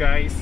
guys.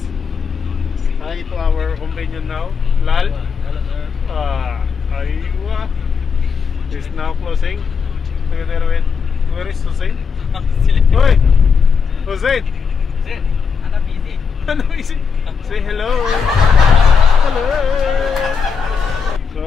Hi to our companion now, Lal. Sir. Ah, aywa. Is now closing. Together with where is Hussein? Hoy! Hussein! Sir, anak busy. Ano it? Say hello! Hello! So,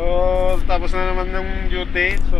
tapos na naman ng duty. So,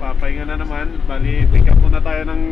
papahinga na naman. Bali, pick up muna tayo ng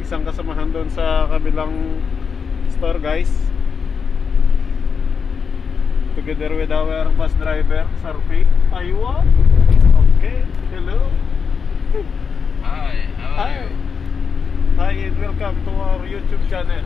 isang kasamahan doon sa kabilang store guys. Together with our bus driver, Sarpi. Aywa! Okay, hello! Hi, how Hi. Hi and welcome to our YouTube channel,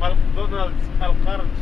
McDonald's Alcards.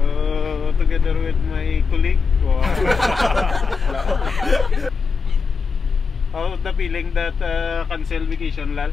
Uh, together with my colleague. Wow. How the feeling that uh, cancel vacation, Lal?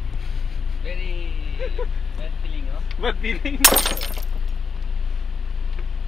Very bad feeling, no? Bad feeling?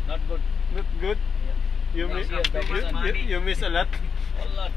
Not good. Not good? You Yes, miss, you, you, you miss a lot? A lot.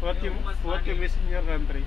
What you, Too much what you miss in your country?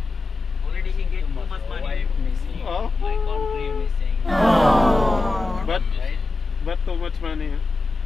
Already he get too much money. Wife missing. Oh. My country missing. Oh. But, Right? but too much money, huh?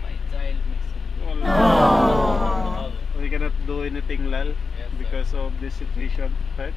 My child missing. Wala. All. We cannot do anything, Lal, Yes, sir. because of this situation, right?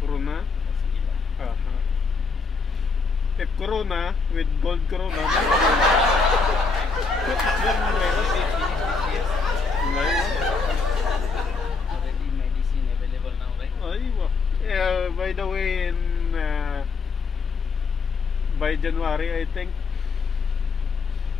Corona. Corona. If Corona with gold Corona. Uh, by the way, in, uh, by January, I think,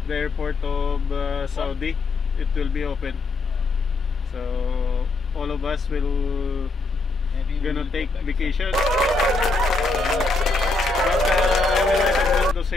the airport of uh, Saudi, it will be open. So, all of us will Maybe gonna take vacation.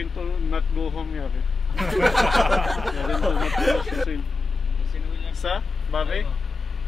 Recommend to not go home yet. Yeah, then to not go to Saint. Listen, will not- Sa? Babe?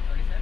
Sorry, sir?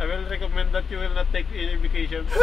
I will recommend that you will not take any vacation.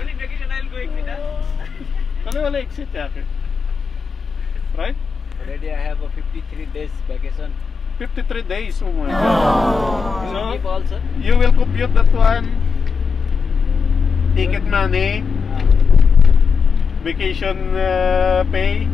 Only vacation I'll go with that. Kali wala exit yake. Right? Already I have a 53 days vacation. 53 days, oh my You god. will So, you will compute that one. Ticket money, vacation uh, pay.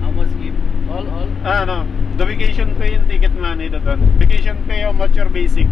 How much give? All, all? Ah, no. The vacation pay and ticket money, that one. Vacation pay, how much your basic?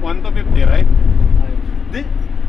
1 to 50, right? Di,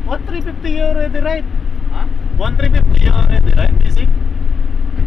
1 350 you already, right? Huh? 1 350 you already, right? Basic?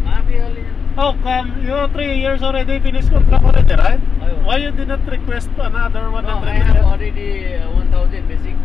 हाँ भी all How come? You 3 years already finished contract already, right? Why you did not request another 100 No, I have already uh, 1000 basic.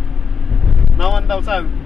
Now 1,000.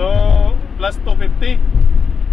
So, plus 250.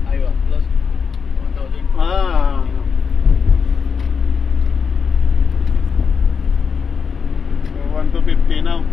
Ayo, plus 1000. Ah. So, 1 to 50 now.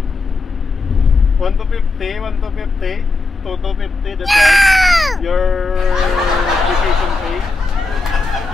1 to 50, 1 to 50, 2 to 50, that's right. Your vacation pay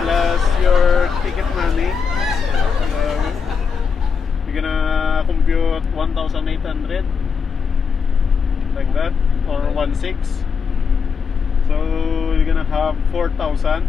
plus your ticket money. Uh, you're gonna compute 1,800 like that or 1,6. So you're gonna have 4,000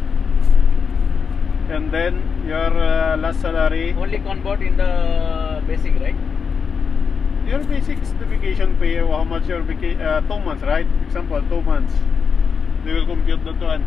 and then your uh, last salary. Only convert in the basic, right? your basic is the vacation pay how much your vacation uh, two months right? Example two months. They will compute that one.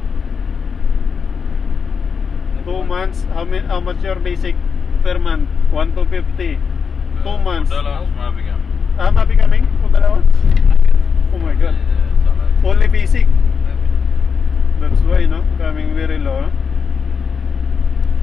Two months how many how much your basic per month? 1 to 50 two months. Dalam semua bigam. ah mapi kaming food allowance oh my god only basic that's why no coming very low no?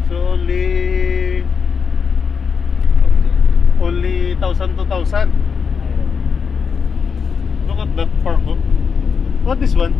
so only only 1000 to 1000 Look at that park. oh. What this one?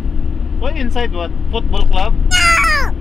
What inside what? Football club? Ah!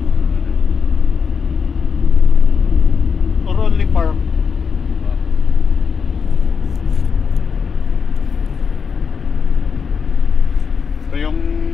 Or only park?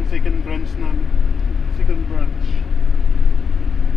Yung second branch namin. Second branch.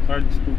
Cards 2.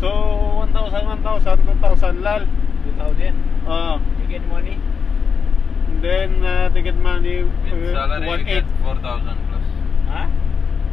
So, 1,000, 1,000, 2,000 lal. 2000. Ah. Ticket money. And then uh, ticket money With uh, salary one you eight get 4,000 plus. Huh?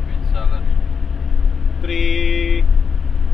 With salary. three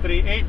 three eight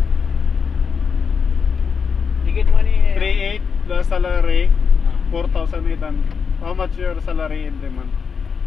Ticket money. uh, the salary Ah. 4,800. How much your salary every month?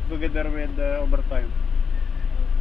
Together with the overtime.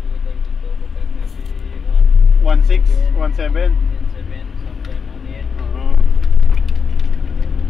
Together with the overtime, maybe one 1.6, Ten. 1.7. ten seven, sometime one eight. Uh,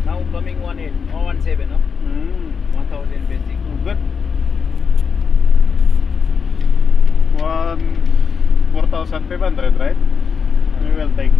Now coming one eight or one seven, no? mm, One thousand basic. good. One 4,500, right? We will take.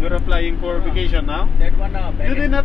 You're applying for Ah. vacation now? That one uh, You did not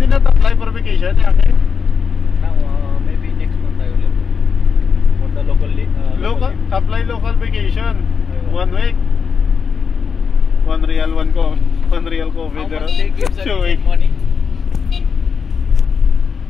did not apply for vacation, okay? Now uh, maybe next month I will for the local uh, Local leave. apply local vacation. Ayun. One week. One real, one co one real How COVID. much they give the money?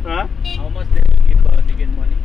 Ha? How much they give uh, ticket money?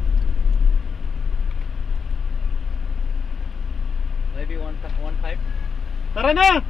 Maybe one one five, Tara na!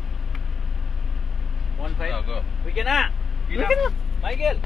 one five. Yeah, go. We can ah. We can na. Michael.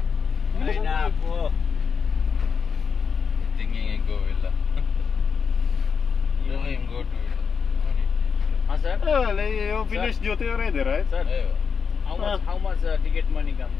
Ay na. nako. Thinking I go Villa. Let him go to Villa. No need. Ah sir. Oh, you finished duty already, right? Sir. How much? Ah. How much uh, ticket money come?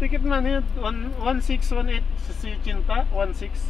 Ticket money, one, one six, one eight, si Chinta, one six.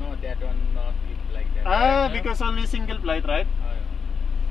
No, that one not like that. Ah, Right, because only single flight, right? uh,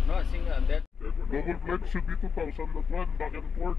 no, single that. Double flight should be 2,000 that one, back and forth.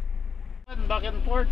Back and forth,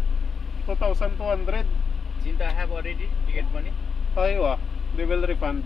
2,200. Sinta have already ticket money. Aywa, they will refund.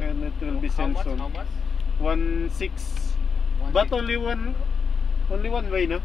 And it will be How sent much? soon. How much? One six. One But six. only one, only one way, no?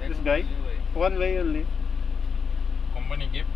This guy? way. One way only. Company give?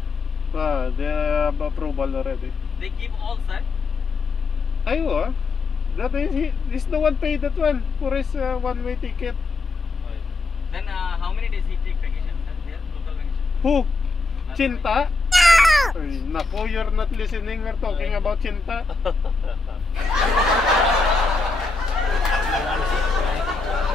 Ah, they have approval already. They give all, sir. Aywa, that is, he, this the one paid that one for his uh, one way ticket. Then uh, how many days he take Who? Chinta? Ay, naku, you're not listening. We're talking about Chinta.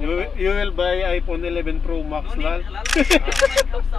You, you will buy iPhone 11 Pro Max, No lal. need, lal. Buy kapsa.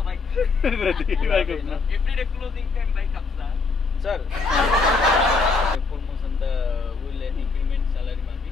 Every day, clothing time buy kapsa. Sir, promotion the will increment salary maybe.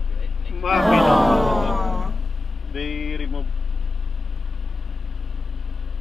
Okay, right? Next. Mapi. They remove.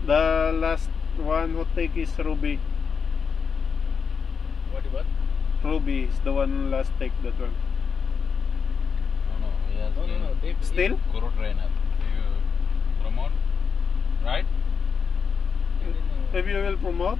The last one who take is Ruby. What about? Ruby is the one last take that one. No, no. He has No, no, no. They, Still? Guru trainer. You promote? Right? If you will promote,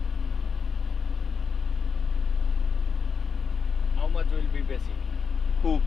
How much will be basic? who?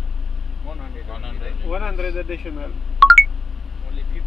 100. 100. 100 additional.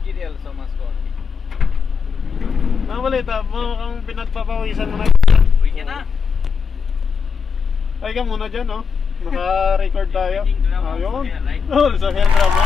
Only 50 real so much only. Ang balita, mo kang pinagpapawisan mo na. Weekend na. Ay ka muna dyan, no? Naka-record tayo. Ayun. Oh, sa hair drama.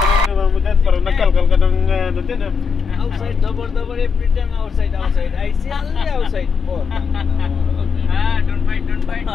Anong naman mo dyan? Parang nagkalkal ka ng uh, ano dyan, ah. Outside, double, double, every time outside, outside. I see only outside. Oh, Ah, don't fight, don't fight.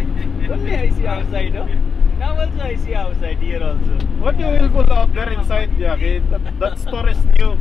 only I see outside, no? Now also I see outside, here also. What you will pull out there inside, Jackie? That, that store is new.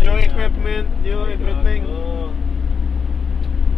New equipment, new everything. Oh.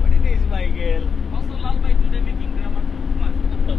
What it is, my girl? Also, Lal Bhai today making drama too much.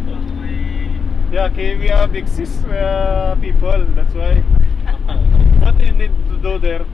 Lal Bhai. Jackie, we have exist uh, people, that's why. What you need to do there?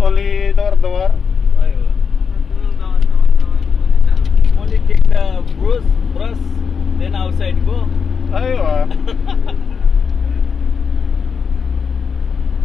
Only door-door? Why, oh? Only take the brush, brush, then outside go. Ayo ah.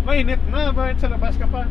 Mainit na, bakit sa labas ka pa?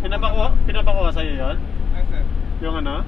Pinapakuha, pinapakuha sa'yo yun? Ay, sir. Yung ano?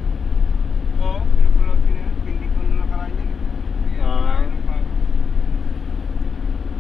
Oo, pinapulog ko na. Hindi ko na nakaraan yan. Kaya, Ah. ng pa-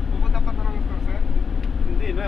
Pupunta pa ito ng store, sir? Hindi na.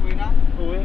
Uwi na? Uwi.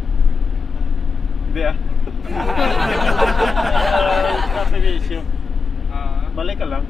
Hindi ah. Kasi may issue. Ah. Balik ka lang.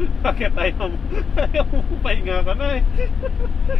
Bakit ayaw mo? Ayaw mo pahinga ka na eh.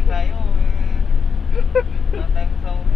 tayo, eh. Tayong sa uwi.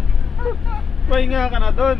Pahinga ka na doon.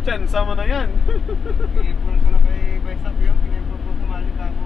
Tsansa mo na yan. I-inform ko na kay Baisap yun. Pinag-inform ko sumali ako.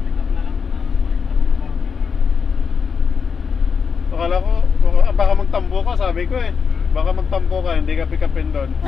Pick up na lang. Akala ko, baka- baka magtambo ka, sabi ko eh. Baka magtambo ka, hindi ka pick upin doon.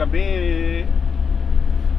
Sabi,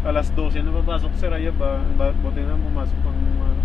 alas 12 na papasok si Raya ba? Buti na pumasok pang ano.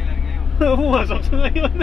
Kailan ngayon? pumasok siya ngayon.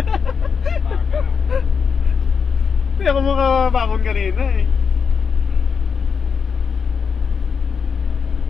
Hindi ako makabakon kanina eh.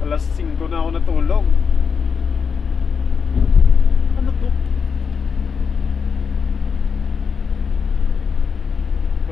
Alas 5 na ako natulog. Ano to?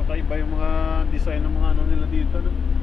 Kakaiba yung mga design ng mga ano nila dito. No?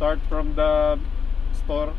Start from the store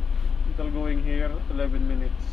until going here 11 minutes.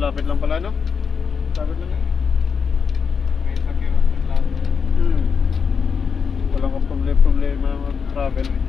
Lapit lang pala no? Lapit lang. Hmm. Walang ka problem problema mag-travel. Limang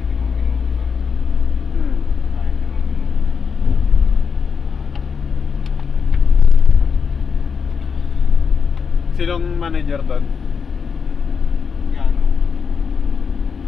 Sinong manager doon?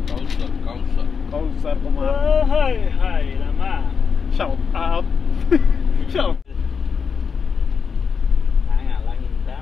Kausar, kausar. Kausar Kumar. Hai, hai, lama. Shout out. Shout. Tanga langin ta.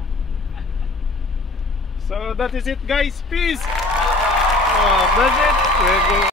So that is it guys. Peace. Oh, that's it. We're going